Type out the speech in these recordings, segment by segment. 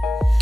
Bye.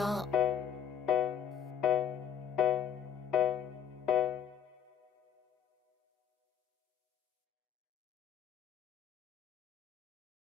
안.